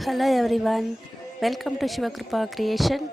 Hello everyone welcome to Shivakrupa creation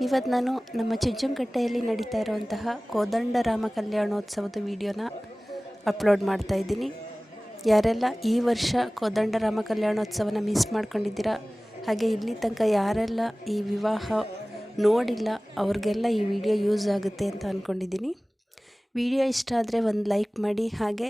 ಇವತ್ತು ನಾನು ನಮ್ಮ ಚುಂಚುಂಕಟ್ಟೆಯಲ್ಲಿ ನಡೀತಾ ಇರುವಂತಹ ಕೋದಂಡರಾಮ ಕಲ್ಯಾಣೋತ್ಸವದ ವಿಡಿಯೋನ ಅಪ್ಲೋಡ್ ಮಾಡ್ತಾ ಇದ್ದೀನಿ. ಯಾರೆಲ್ಲ ಈ ವರ್ಷ ಕೋದಂಡರಾಮ ಕಲ್ಯಾಣೋತ್ಸವನ ಮಿಸ್ ಮಾಡ್ಕೊಂಡಿದ್ದೀರಾ ಹಾಗೆ ಇಲ್ಲಿ ತನಕ ಯಾರೆಲ್ಲ ಈ ವಿವಾಹ ನೋಡಿಲ್ಲ, ಅವ್ರಿಗೆಲ್ಲ ಈ ವಿಡಿಯೋ ಯೂಸ್ ಆಗುತ್ತೆ ಅಂತ ಅಂದ್ಕೊಂಡಿದ್ದೀನಿ ವಿಡಿಯೋ ಇಷ್ಟ ಆದರೆ ಒಂದು ಲೈಕ್ ಮಾಡಿ, ಹಾಗೆ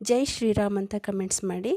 ಜೈ ಶ್ರೀರಾಮ್ ಅಂತ ಕಮೆಂಟ್ಸ್ ಮಾಡಿ.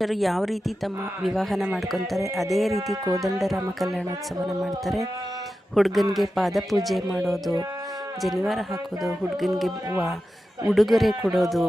ಅವರು ಯಾವ ರೀತಿ ತಮ್ಮ ವಿವಾಹನ ಮಾಡ್ಕೊತಾರೆ, ಅದೇ ರೀತಿ ಕೋದಂಡರಾಮ ಕಲ್ಯಾಣೋತ್ಸವನ ಮಾಡ್ತಾರೆ. ಹುಡುಗನಿಗೆ ಪಾದಪೂಜೆ ಮಾಡೋದು, ಜನಿವಾರ ಹಾಕೋದು, ಹುಡುಗನಿಗೆ ವಾ, ಉಡುಗೊರೆ ಕೊಡೋದು,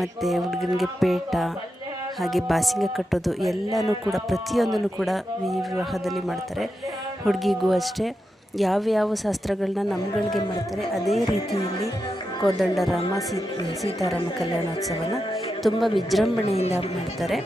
ಮತ್ತು ಹುಡುಗನಿಗೆ ಪೇಟ ಹಾಗೆ ಬಾಸಿಂಗ ಕಟ್ಟೋದು ಎಲ್ಲನೂ ಕೂಡ, ಪ್ರತಿಯೊಂದನ್ನು ಕೂಡ ವಿವಾಹದಲ್ಲಿ ಮಾಡ್ತಾರೆ. ಹುಡುಗಿಗೂ ಅಷ್ಟೇ. ಯಾವ್ಯಾವ ಶಾಸ್ತ್ರಗಳನ್ನ ನಮ್ಗಳಿಗೆ ಮಾಡ್ತಾರೆ, ಅದೇ ರೀತಿಯಲ್ಲಿ ಕೋದಂಡರಾಮ ಸೀ, ಸೀತಾರಾಮ ಕಲ್ಯಾಣೋತ್ಸವನ ತುಂಬ ವಿಜೃಂಭಣೆಯಿಂದ ಮಾಡ್ತಾರೆ.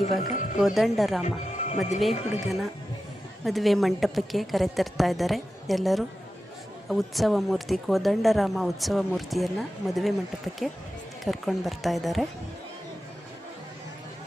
ಇವಾಗ ಕೋದಂಡರಾಮ ಮದುವೆ ಹುಡುಗನ ಮದುವೆ ಮಂಟಪಕ್ಕೆ ಕರೆತರ್ತಾ ಇದ್ದಾರೆ. ಎಲ್ಲರೂ ಉತ್ಸವ ಮೂರ್ತಿ ಕೋದಂಡರಾಮ ಉತ್ಸವ ಮೂರ್ತಿಯನ್ನು ಮದುವೆ ಮಂಟಪಕ್ಕೆ ಕರ್ಕೊಂಡು ಬರ್ತಾ ಇದ್ದಾರೆ.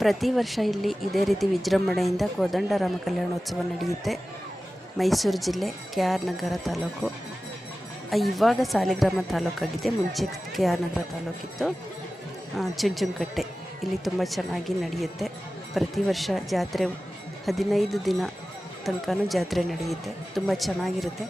ಪ್ರತಿ ವರ್ಷ ಇಲ್ಲಿ ಇದೇ ರೀತಿ ವಿಜೃಂಭಣೆಯಿಂದ ಕೋದಂಡರಾಮ ಕಲ್ಯಾಣೋತ್ಸವ ನಡೆಯುತ್ತೆ. ಮೈಸೂರು ಜಿಲ್ಲೆ ಕೆ ಆರ್ ನಗರ ತಾಲೂಕು. ಇವಾಗ ಸಾಲಿಗ್ರಾಮ ತಾಲೂಕಾಗಿದೆ ಮುಂಚೆ ಕೆ ಆರ್ ನಗರ ತಾಲೂಕಿತ್ತು ಚುಂಚುಂಕಟ್ಟೆ ಇಲ್ಲಿ ತುಂಬ ಚೆನ್ನಾಗಿ ನಡೆಯುತ್ತೆ. ಪ್ರತಿ ವರ್ಷ ಜಾತ್ರೆ ಹದಿನೈದು ದಿನ ತನಕನೂ ಜಾತ್ರೆ ನಡೆಯುತ್ತೆ. ತುಂಬ ಚೆನ್ನಾಗಿರುತ್ತೆ.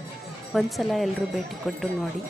ಒಂದು ಸಲ ಎಲ್ಲರೂ ಭೇಟಿ ಕೊಟ್ಟು ನೋಡಿ.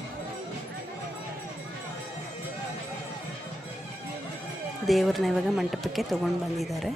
ದೇವ್ರನ್ನ ಇವಾಗ ಮಂಟಪಕ್ಕೆ ತೊಗೊಂಡು ಬಂದಿದ್ದಾರೆ.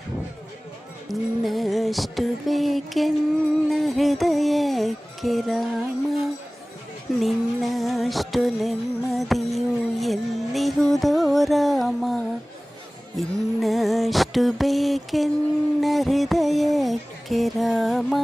ಇನ್ನಷ್ಟು ಬೇಕೆನ್ನ ಹೃದಯಕ್ಕೆ ರಾಮ, ನಿನ್ನಷ್ಟು ನೆಮ್ಮದಿಯು ಎಲ್ಲಿಹುದೋ ರಾಮ. ಇನ್ನಷ್ಟು ಬೇಕೆನ್ನ ಹೃದಯಕ್ಕೆ ರಾಮ,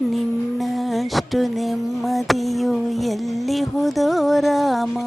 ನಿನ್ನಷ್ಟು ನೆಮ್ಮದಿಯು ಎಲ್ಲಿಹುದೋ ರಾಮ.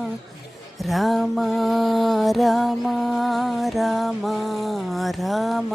ರಾಮ ರಾಮ ರಾಮ ರಾಮ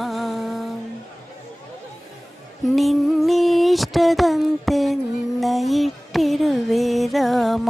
ನಿನ್ನಿಷ್ಟದಂತೆನ್ನ ಇಟ್ಟಿರುವೆ ರಾಮ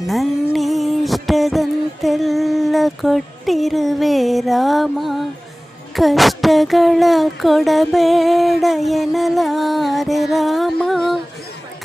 ನನ್ನಿಷ್ಟದಂತೆಲ್ಲ ಕೊಟ್ಟಿರುವೆ ರಾಮ ಕಷ್ಟಗಳ ಕೊಡಬೇಡ ಎನ್ನಲಾರೆ ರಾಮ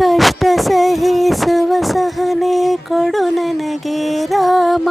ಕಷ್ಟ ಸಹಿಸುವ ಸಹನೆ ಕೊಡು ನನಗೆ ರಾಮ.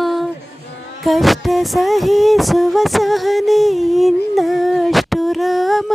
ಕಷ್ಟ ಸಹಿಸುವ ಸಹನೆ ಇನ್ನಷ್ಟು ರಾಮ.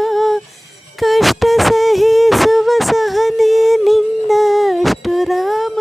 ಕಷ್ಟ ಸಹಿಸುವ ಸಹನೆ ನಿನ್ನಷ್ಟು ರಾಮ.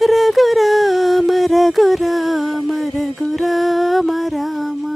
ರಘುರಾಮ ರಘುರಾಮ ರಘುರಾಮ ರಾಮ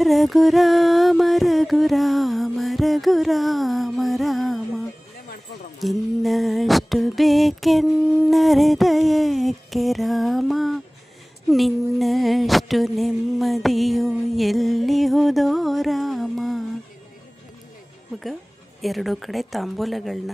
ರಘುರಾಮ ರಘುರಾಮ ರಘುರಾಮ ರಾಮ. ಇನ್ನಷ್ಟು ಬೇಕೆನ್ನ ಹೃದಯಕ್ಕೆ ರಾಮ ನಿನ್ನಷ್ಟು ನೆಮ್ಮದಿಯು ಎಲ್ಲಿಹುದೋ ರಾಮ. ಮಗ ಎರಡೂ ಕಡೆ ತಾಂಬೂಲಗಳನ್ನ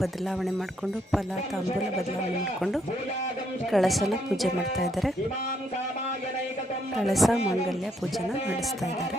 ಬದಲಾವಣೆ ಮಾಡಿಕೊಂಡು ಫಲ ತಾಂಬೂಲ ಬದಲಾವಣೆ ಮಾಡಿಕೊಂಡು ಕಳಸನ ಪೂಜೆ ಮಾಡ್ತಾ ಇದ್ದಾರೆ. ಕಳಸ ಮಾಂಗಲ್ಯ ಪೂಜೆನ ನಡೆಸ್ತಾ ಇದ್ದಾರೆ.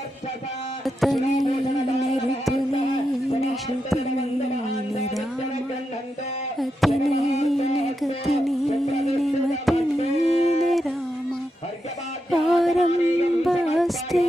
നമസ്തേ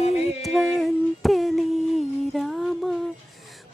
ത്വന്ത്യനീ രാമ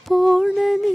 പൂർണനീ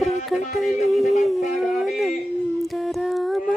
പ്രകടനീയാനന്ദരാമ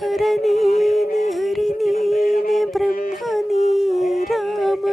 ഹരണീനി ഹരിനീനി ബ്രഹ്മനീ രാമ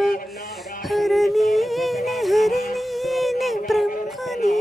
ഹരണീനി ഹരിനീനി ബ്രഹ്മനീ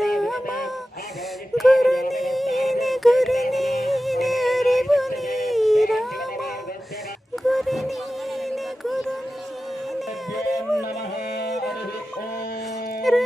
രാമ ഗുരുനീനി ഗുരുനീ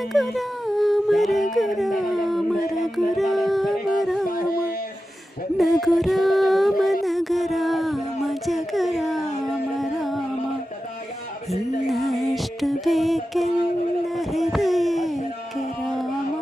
ರಾಮ ರಘುರಾಮ ರಘುರಾಮ ರಘುರಾಮ ರಾಮ ನಗುರಾಮ ನಗರಾಮ ಜಗರಾಮ ರಾಮ ಇನ್ನಷ್ಟು ಬೇಕೆನ್ನ ಹೃದಯಕ್ಕೆ ರಾಮ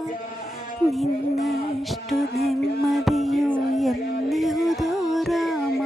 ನಿನ್ನಷ್ಟು ನೆಮ್ಮದಿಯು ಎಲ್ಲಿಹುದೋ ರಾಮ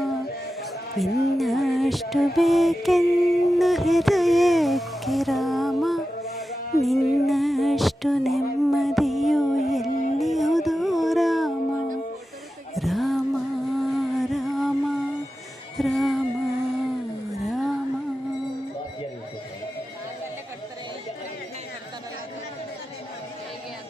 ಇನ್ನಷ್ಟು ಬೇಕೆನ್ನ ಹೃದಯಕ್ಕೆ ರಾಮ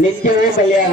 ನಿತ್ಯವೂ ಕಲ್ಯಾಣ.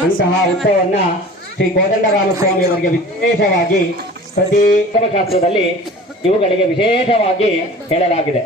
ಅಂತಹ ಉತ್ಸವವನ್ನ ಶ್ರೀ ಕೋದಂಡರಾಮಸ್ವಾಮಿ ಅವರಿಗೆ ವಿಶೇಷವಾಗಿ ಪ್ರತಿ ಶಾಸ್ತ್ರದಲ್ಲಿ ಇವುಗಳಿಗೆ ವಿಶೇಷವಾಗಿ ಹೇಳಲಾಗಿದೆ.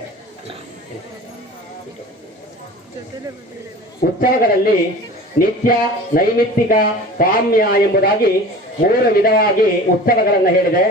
ಉತ್ಸವಗಳಲ್ಲಿ ನಿತ್ಯ ನೈಮಿತ್ತಿಕ ಕಾಮ್ಯ ಎಂಬುದಾಗಿ ಮೂರು ವಿಧವಾಗಿ ಉತ್ಸವಗಳನ್ನು ಹೇಳಿದೆ.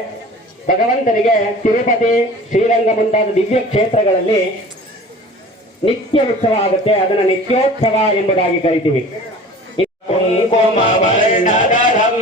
ಭಗವಂತನಿಗೆ ತಿರುಪತಿ ಶ್ರೀರಂಗ ಮುಂತಾದ ದಿವ್ಯ ಕ್ಷೇತ್ರಗಳಲ್ಲಿ ನಿತ್ಯ ಉತ್ಸವ ಆಗುತ್ತೆ ಅದನ್ನ ನಿತ್ಯೋತ್ಸವ ಎಂಬುದಾಗಿ ಕರಿತೀವಿ ಕುಂಕುಮವರ್ಣದರಂ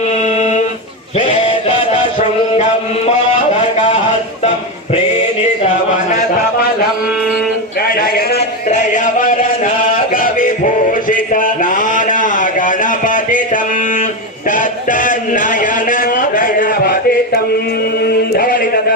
ಶ್ವೇತದ ಶೃಂಗಂ ಮೋದಕಹಸ್ತಂ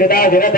कृतादिरत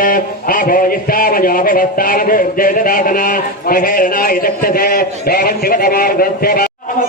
आभोजिष्टामजापवस्तानभोर्जेददातन महेरणा यजक्षसे लोहशिवतमार्गस्य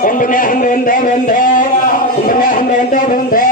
कुम्भन्याहं वृन्दो वृन्दो कुम्भन्याहं वृन्दो वृन्दो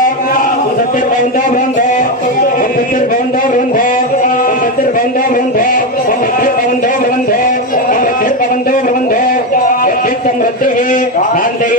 कुम्भतिर्वृन्दो वृन्दो कुम्भतिर्वृन्दो वृन्दो कुम्भतिर्वृन्दो वृन्दो कुम्भतिर्वृन्दो वृन्दो कुम्भतिर्वृन्दो वृन्दो समृद्धिः शान्तिः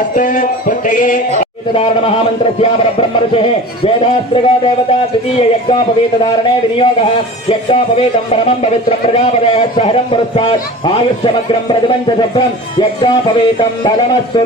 अस्तु पुष्टये धारण महामंत्र ब्रह्म महामन्त्रस्यापरब्रह्मरुचेः वेदास्त्रगा देवता द्वितीय यज्ञोपवीतधारणे विनियोगः। यज्ञोपवीतं परमं पवित्रं प्रजापदेः सहरं पुरस्तात्। आयुष्यमग्रं प्रतिपञ्चशब्दं यज्ञोपवीतं फलमस्तु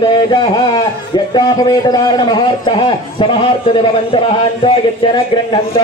समहार्थ दिव पंच महांत यज्ञन गृहंत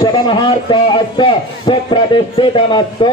गृह्णन्तो महार्थ अस्त सुप्रतिष्ठितमस्तु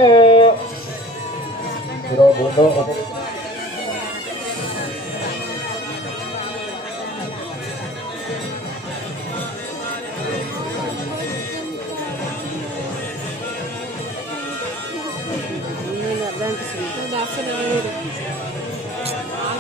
రాస్తున్నాడు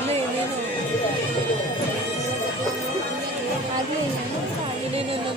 నేను.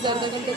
జరగదంటే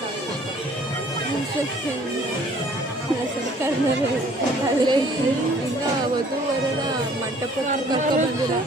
అసలు కర్ణలు ఇంకా వధు వరుణ మంటపం కక్క మందిరా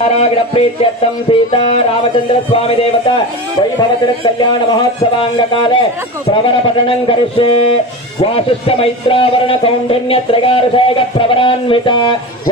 నారాయణ ప్రీత్యర్థం సీతా రామచంద్ర స్వామి దేవత వైభవతుల కళ్యాణ మహోత్సవాంగకాలే. ప్రవర పఠనం కరిష్యే. వాసిష్ఠ మైత్రావరణ కౌండన్య త్రిగారసేక ప్రవరాన్విత.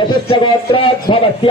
వశిష్ఠ గోత్రోద్భవస్య.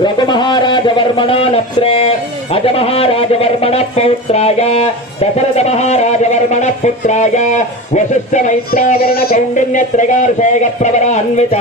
రఘుమహారాజవర్మణ నత్రే అజమహారాజవర్మణ పౌత్రాయ దశరథ మహారాజవర్మణ పుత్రాయ వశిష్ఠ మైత్రావరణ కౌండిన్య త్రిగారసేక ప్రవరాన్విత.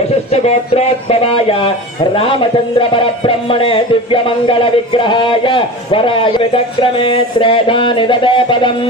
వశిష్ఠ గోత్రోద్భవాయ. రామచంద్ర ब्रह्मणे दिव्य मंगल विग्रहाय वराय विदक्रमे त्रेधानिददे पदम्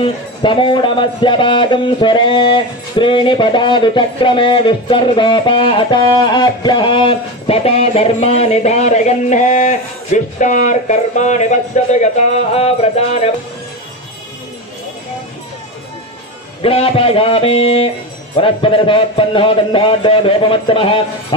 समूढमस्य भागम् सुरे त्रीणि पदा विचक्रमे विस्वर्गोपा अताभ्यः ततो धर्माणि धारयन्हे विस्तार कर्माणि पश्यतु गताः व्रतानि ग्रापयामि। పునఃపదర్భోత్పన్నో గంధాడ్డో ధూపమత్తమః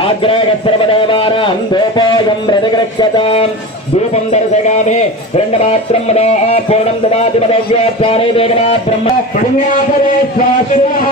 ఆగ్రేగసర్వదేవానాం ధూపోయం ప్రతిగృహ్యతాం ధూపం దర్శగామి రెండమాత్రం మనోహ పూర్ణం దదాతి మదవ్యాప్తాని దేగనా బ్రహ్మ పుణ్యాసరే స్వాసినః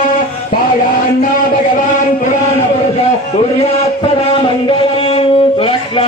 సురక్షా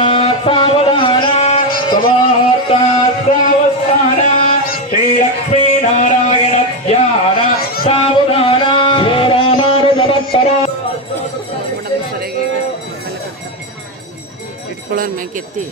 ಇಟ್ಕೊಳ್ಳೋರ್ ಎತ್ತಿ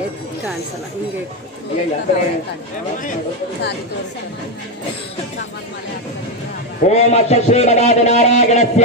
ಎತ್ತಿ ಕಾಣಿಸಲ್ಲ ಹಿಂಗೆ ఓం అచ్చ శ్రీమదాది నారాయణస్య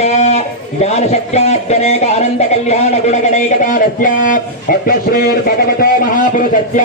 జ్ఞానశక్త్యాత్మనేక అనంత కళ్యాణ గుణగణైకతారస్య అగ్రశ్రేర్ భగవతో మహాపురుషస్య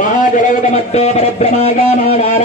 మహాజలౌకమద్దో పరబ్రహ్మాగామానాన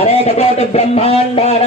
అనేక కోటి బ్రహ్మాండాన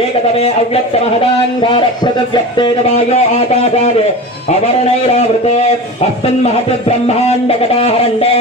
ఏకతమే అవ్యక్త మహదాంధార ప్రతివ్యక్తేన వాయో ఆకాశాది అవర్ణైరావృతే అస్మిన్ మహతి బ్రహ్మాండ కటాహరణే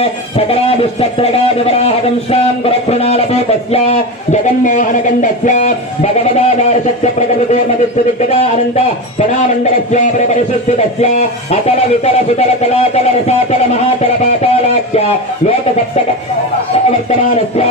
सकलादिष्टप्रगादिवराहगंसां गुरप्रणालपो तस्य जगन्मोहनगण्डस्य भगवदादारशस्य प्रकृतिकूर्मदिष्टदिग्गदा अनन्त प्रणामण्डलस्य प्रपरिशुद्धितस्य अतल वितल सुतल कलातल रसातल महातल पातालाख्य लोकसप्तक वर्तमानस्य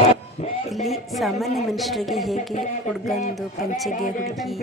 ಇಲ್ಲಿ ಸಾಮಾನ್ಯ ಮನುಷ್ಯರಿಗೆ ಹೇಗೆ ಹುಡುಗಂದು ಪಂಚೆಗೆ ಹುಡುಗಿ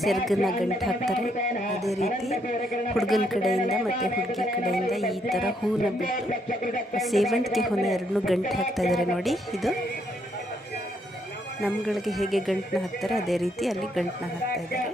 ಸೆರ್ಗನ್ನ ಗಂಟು ಹಾಕ್ತಾರೆ, ಅದೇ ರೀತಿ ಹುಡುಗನ ಕಡೆಯಿಂದ ಮತ್ತು ಹುಡುಗಿ ಕಡೆಯಿಂದ ಈ ಥರ ಹೂವನ್ನ ಬಿಟ್ಟು ಸೇವಂತಿಗೆ ಹೂನ ಎರಡನ್ನೂ ಗಂಟು ಹಾಕ್ತಾ ಇದ್ದಾರೆ ನೋಡಿ. ಇದು ನಮ್ಗಳಿಗೆ ಹೇಗೆ ಗಂಟನ್ನ ಹಾಕ್ತಾರೆ, ಅದೇ ರೀತಿ ಅಲ್ಲಿ ಗಂಟನ್ನ ಹಾಕ್ತಾ ಇದ್ದಾರೆ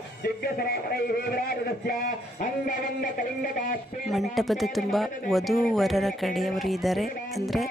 ಮಂಟಪದ ತುಂಬ ವಧು ವರರ ಕಡೆಯವರು ಇದ್ದಾರೆ ಅಂದರೆ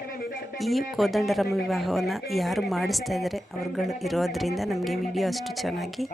ಈ ಕೋದಂಡರಾಮ ವಿವಾಹವನ್ನು ಯಾರು ಮಾಡಿಸ್ತಾ ಇದ್ದಾರೆ ಅವ್ರುಗಳು ಇರೋದ್ರಿಂದ ನಮಗೆ ವಿಡಿಯೋ ಅಷ್ಟು ಚೆನ್ನಾಗಿ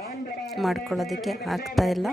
ಮಾಡ್ಕೊಳ್ಳೋದಕ್ಕೆ ಆಗ್ತಾ ಇಲ್ಲ.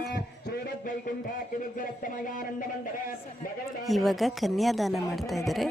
ಇವಾಗ ಕನ್ಯಾದಾನ ಮಾಡ್ತಾ ಇದ್ದಾರೆ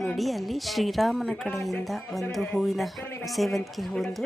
ನೋಡಿ, ಅಲ್ಲಿ ಶ್ರೀರಾಮನ ಕಡೆಯಿಂದ ಒಂದು ಹೂವಿನ ಸೇವಂತಿಗೆ ಹೂವೊಂದು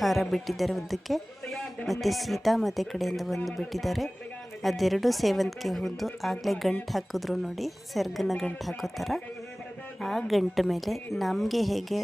ಹಾರ ಬಿಟ್ಟಿದ್ದಾರೆ ಉದ್ದಕ್ಕೆ. ಮತ್ತು ಸೀತಾಮಾತೆ ಕಡೆಯಿಂದ ಒಂದು ಬಿಟ್ಟಿದ್ದಾರೆ. ಅದೆರಡು ಸೇವಂತಿಗೆ ಹೂದು ಆಗಲೇ ಗಂಟು ಹಾಕಿದ್ರು ನೋಡಿ, ಸೆರ್ಗನ ಗಂಟು ಹಾಕೋ ಥರ. ಆ ಗಂಟು ಮೇಲೆ ನಮಗೆ ಹೇಗೆ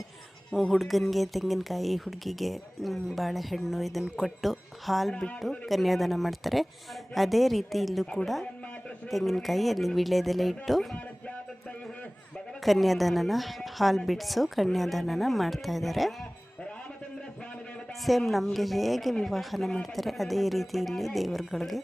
ಹುಡುಗನಿಗೆ, ತೆಂಗಿನಕಾಯಿ ಹುಡುಗಿಗೆ ಬಾಳೆಹಣ್ಣು ಇದನ್ನು ಕೊಟ್ಟು ಹಾಲು ಬಿಟ್ಟು ಕನ್ಯಾದಾನ ಮಾಡ್ತಾರೆ. ಅದೇ ರೀತಿ ಇಲ್ಲೂ ಕೂಡ ತೆಂಗಿನಕಾಯಿ ಅಲ್ಲಿ ವೀಳ್ಯದೆಲೆ ಇಟ್ಟು ಕನ್ಯಾದಾನನ ಹಾಲು ಬಿಡಿಸು, ಕನ್ಯಾದಾನನ ಮಾಡ್ತಾ ಇದ್ದಾರೆ ಸೇಮ್ ನಮಗೆ ಹೇಗೆ ವಿವಾಹನ ಮಾಡ್ತಾರೆ, ಅದೇ ರೀತಿ ಇಲ್ಲಿ ದೇವರುಗಳಿಗೆ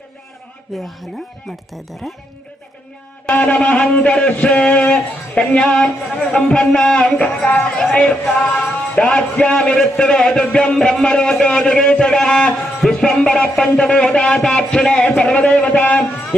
ವಿವಾಹನ ಮಾಡ್ತಾ ज्ञानमहङ्कर्षे कन्या सम्पन्नां दास्यामि ब्रह्म द्रव्यम् ब्रह्मलोको दुर्गेशकः विश्वम्बर पञ्चभूताक्षिणे सर्वदेवता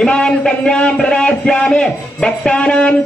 इमाम् कन्याम् प्रदास्यामि भक्तानाम्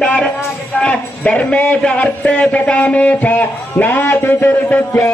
धर्मे च, अर्थे च, कामे च नातिचरितस्य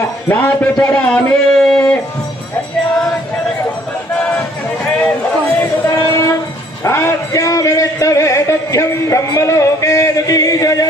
ఆద్యామిత్తవే తథ్యం బ్రహ్మలోకే జయ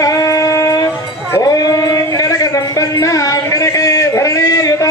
ఓం గణక సంపన్నాం గణకే భరణే యుత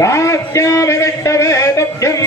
దాస్యామిత్తవే తథ్యం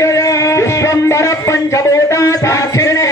జయ విశ్వంబర పంచభూత సాక్షిణే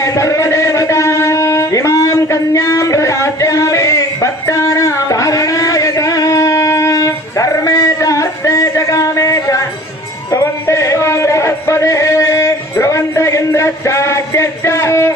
ध्रुवन्त इन्द्रश्चाद्यश्च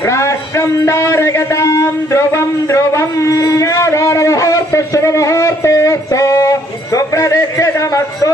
राष्ट्रम् धारयताम् ध्रुवम् ध्रुवम् मुहूर्त शुभमुहूर्तोऽस्तु सुप्रदिश्यतमस्तु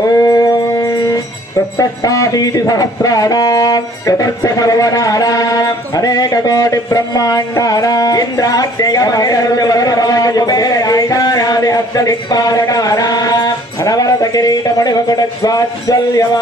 ॐ तत्तष्टाशीतिसहस्राणाम् चतुर्थसर्वनानाम् अनेककोटिब्रह्माण्डानाम् इन्द्राग्नेयमहेरवायुभेरायणादि हस्तदिक्पालकानाम् ಹರವರದ ಕಿರೀಟ ಮಣಿಮಕುಟ ಸ್ವಾಜ್ವಲ್ಯವ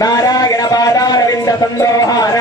ನಾರಾಯಣ ಪಾದಾರವಿಂದ ಸಂದೋಹಾರ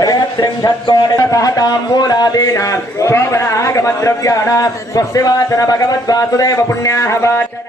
ರಜತ್ರಿಂಧತ್ಕೋಣ ಸಹತಾಂಬೂಲಾದೀನ ಶೋಭನ ಆಗಮ ದ್ರವ್ಯಾಣ ಸ್ವಸ್ತಿವಾಚನ ಭಗವದ್ ವಾಸುದೇವ ಪುಣ್ಯಾಹ ವಾಚನ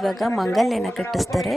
ಇವಾಗ ಮಂಗಲ್ಯನ ಕಟ್ಟಿಸ್ತಾರೆ.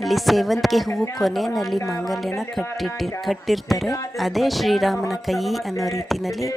ಅಲ್ಲಿ ಸೇವಂತಿಗೆ ಹೂವು ಕೊನೆಯಲ್ಲಿ ಮಂಗಲ್ಯನ ಕಟ್ಟಿಟ್ಟಿ ಕಟ್ಟಿರ್ತಾರೆ. ಅದೇ ಶ್ರೀರಾಮನ ಕೈ ಅನ್ನೋ ರೀತಿಯಲ್ಲಿ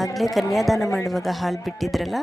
ಆಗಲೇ ಕನ್ಯಾದಾನ ಮಾಡುವಾಗ ಹಾಲು ಬಿಟ್ಟಿದ್ರಲ್ಲ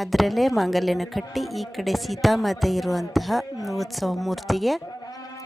ಅದರಲ್ಲೇ ಮಾಂಗಲ್ಯನ ಕಟ್ಟಿ ಈ ಕಡೆ ಸೀತಾಮಾತೆ ಇರುವಂತಹ ಉತ್ಸವ ಮೂರ್ತಿಗೆ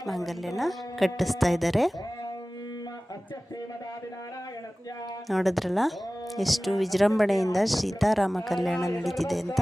ಮಾಂಗಲ್ಯನ ಕಟ್ಟಿಸ್ತಾ ಇದ್ದಾರೆ. ನೋಡಿದ್ರಲ್ಲ, ಎಷ್ಟು ವಿಜೃಂಭಣೆಯಿಂದ ಸೀತಾರಾಮ ಕಲ್ಯಾಣ ನಡೀತಿದೆ ಅಂತ.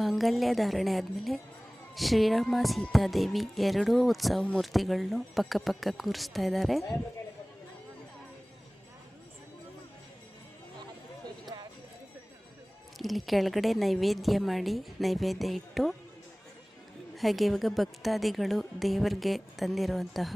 ಮಾಂಗಲ್ಯ ಧಾರಣೆ ಆದಮೇಲೆ ಶ್ರೀರಾಮ ಸೀತಾದೇವಿ ಎರಡೂ ಉತ್ಸವ ಮೂರ್ತಿಗಳನ್ನು ಪಕ್ಕ ಪಕ್ಕ ಕೂರಿಸ್ತಾ ಇದ್ದಾರೆ. ಇಲ್ಲಿ ಕೆಳಗಡೆ ನೈವೇದ್ಯ ಮಾಡಿ ನೈವೇದ್ಯ ಇಟ್ಟು, ಹಾಗೆ ಇವಾಗ ಭಕ್ತಾದಿಗಳು ದೇವರಿಗೆ ತಂದಿರುವಂತಹ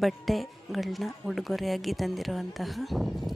ಬಟ್ಟೆಗಳನ್ನ ಉಡುಗೊರೆಯಾಗಿ ತಂದಿರುವಂತಹ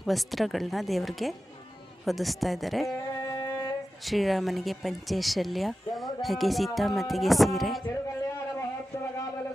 ವಸ್ತ್ರಗಳನ್ನ ದೇವರಿಗೆ ಹೊದಿಸ್ತಾ ಇದ್ದಾರೆ. ಶ್ರೀರಾಮನಿಗೆ ಪಂಚೇಶಲ್ಯ, ಹಾಗೆ ಸೀತಾಮಾತೆಗೆ ಸೀರೆ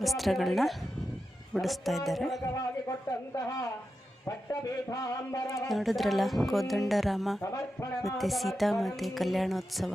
ವಸ್ತ್ರಗಳನ್ನ ಉಡಿಸ್ತಾ ಇದ್ದಾರೆ. ನೋಡಿದ್ರಲ್ಲ ಕೋದಂಡರಾಮ ಮತ್ತು ಸೀತಾಮಾತೆ ಕಲ್ಯಾಣೋತ್ಸವ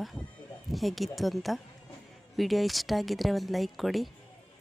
ಹೇಗಿತ್ತು ಅಂತ? ವಿಡಿಯೋ ಇಷ್ಟ ಆಗಿದ್ದರೆ ಒಂದು ಲೈಕ್ ಕೊಡಿ.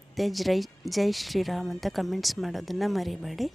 ಮತ್ತು ಜೈ ಜೈ ಶ್ರೀರಾಮ್ ಅಂತ ಕಮೆಂಟ್ಸ್ ಮಾಡೋದನ್ನು ಮರಿಬೇಡಿ.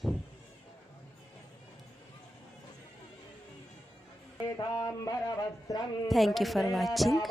ಥ್ಯಾಂಕ್ ಯು ಫಾರ್ ವಾಚಿಂಗ್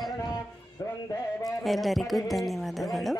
ಎಲ್ಲರಿಗೂ ಧನ್ಯವಾದಗಳು.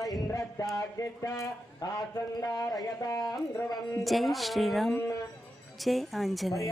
ಜೈ ಶ್ರೀರಾಮ್. जय आंजने